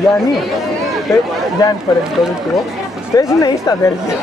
Γιάννη, πε- Γιάννη παρεμπιπτόντως Θες να είστε αδέρφια.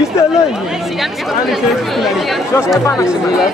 Είστε ολόγοι. Ποιος Στεφάνα σήμερα.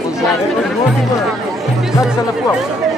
Κάτι σαν αφού άκουσα.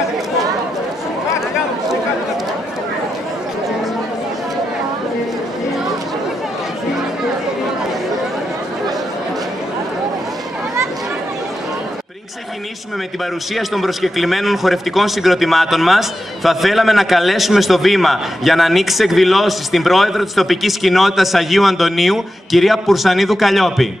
Ξεκινήσουμε με την παρουσίαση των προσκεκλημένων χορευτικών συγκροτημάτων μας, θα θέλαμε να καλέσουμε στο βήμα για να ανοίξει εκδηλώσεις την πρόεδρο της τοπικής κοινότητας Αγίου Αντωνίου, κυρία Πουρσανίδου Καλλιόπη.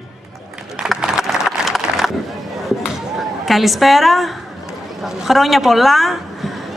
Καλησπέρα, χρόνια πολλά.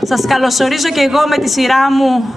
Σας καλωσορίζω και εγώ με τη σειρά μου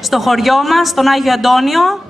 στο χωριό μας, στον Άγιο Αντώνιο.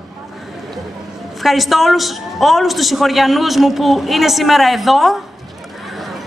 Ευχαριστώ όλους, όλους τους συγχωριανούς μου που είναι σήμερα εδώ.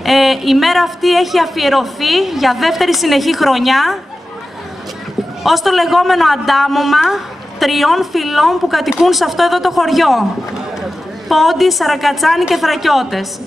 Ε, η μέρα αυτή έχει αφιερωθεί για δεύτερη συνεχή χρονιά ως το λεγόμενο αντάμωμα τριών φυλών που κατοικούν σε αυτό εδώ το χωριό. Πόντι, Σαρακατσάνοι και Θρακιώτες.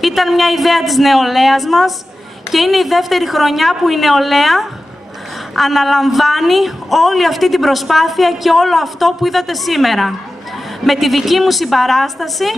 Ήταν μια ιδέα της νεολαίας μας και είναι η δεύτερη χρονιά που η νεολαία αναλαμβάνει όλη αυτή την προσπάθεια και όλο αυτό που είδατε σήμερα. Με τη δική μου συμπαράσταση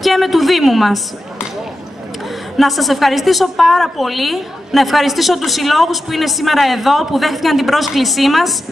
και με του Δήμου μας. Να σας ευχαριστήσω πάρα πολύ, να ευχαριστήσω τους συλλόγους που είναι σήμερα εδώ, που δέχτηκαν την πρόσκλησή μας.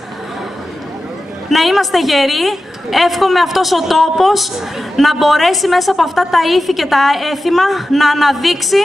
Να είμαστε γεροί, εύχομαι αυτός ο τόπος να μπορέσει μέσα από αυτά τα ήθη και τα έθιμα να αναδείξει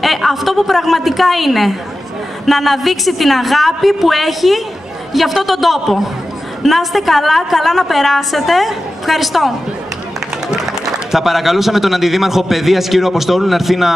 ε, αυτό που πραγματικά είναι. Να αναδείξει την αγάπη που έχει για αυτόν τον τόπο. Να είστε καλά, καλά να περάσετε. Ευχαριστώ. Θα παρακαλούσαμε τον Αντιδήμαρχο Παιδείας, κύριο Αποστόλου, να έρθει να...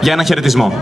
για ένα χαιρετισμό.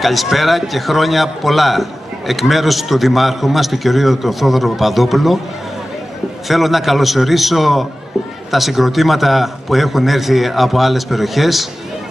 Καλησπέρα και χρόνια πολλά. Εκ μέρους του Δημάρχου μας, του κυρίου του Θόδωρο Παπαδόπουλο, θέλω να καλωσορίσω τα συγκροτήματα που έχουν έρθει από άλλες περιοχές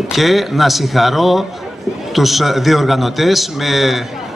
και να συγχαρώ τους διοργανωτές με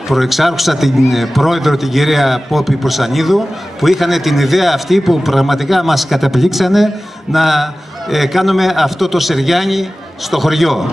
προεξάρχουσα την ε, πρόεδρο την κυρία Πόπη Προσανίδου που είχαν την ιδέα αυτή που πραγματικά μας καταπλήξανε να ε, κάνουμε αυτό το Σεριάνι στο χωριό.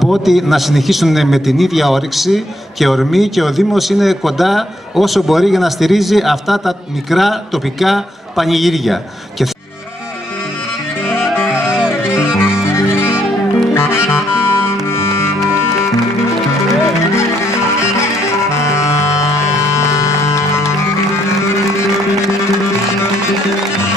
Πω ότι να συνεχίσουν με την ίδια όρεξη και ορμή και ο Δήμος είναι κοντά όσο μπορεί για να στηρίζει αυτά τα μικρά τοπικά πανηγύρια.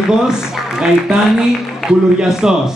Ζωναράδικος Γαϊτάνη Κουλουριαστός.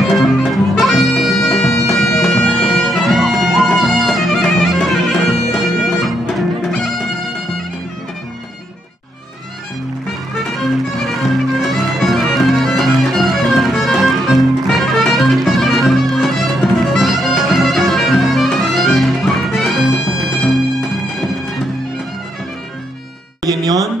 Γενιών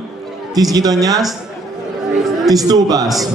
της γειτονιάς της Τούμπας.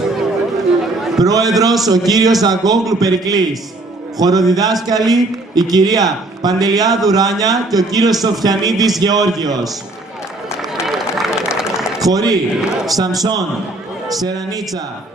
Πρόεδρος ο κύριος Αγκόγλου Περικλής. Χοροδιδάσκαλοι η κυρία Παντελιάδου Ράνια και ο κύριος Σοφιανίδης Γεώργιος. Χωρί Σαμσόν, Σερανίτσα,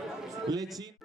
Λετσί...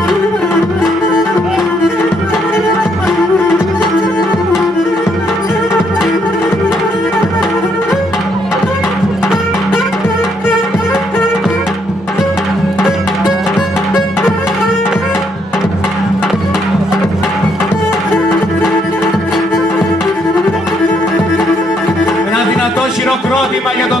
χειροκρότημα για τον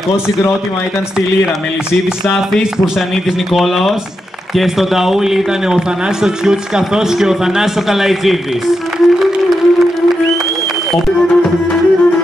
το ποντιακό συγκρότημα ήταν στη Λύρα. Μελισίδης Στάθης, Πουρσανίδης Νικόλαος και στον Ταούλη ήταν ο Θανάσης Τσιούτης καθώς και ο Θανάσης ο Καλαϊτζίδης. για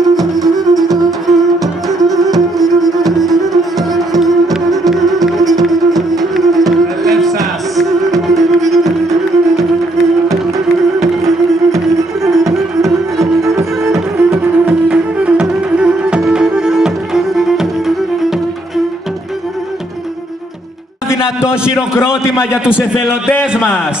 χειροκρότημα για τους εθελοντές μας.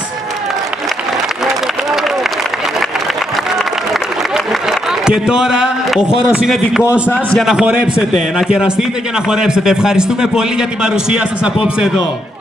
Και τώρα ο χώρος είναι δικός σας για να χορέψετε, να κεραστείτε και να χορέψετε. Ευχαριστούμε πολύ για την παρουσία σας απόψε εδώ.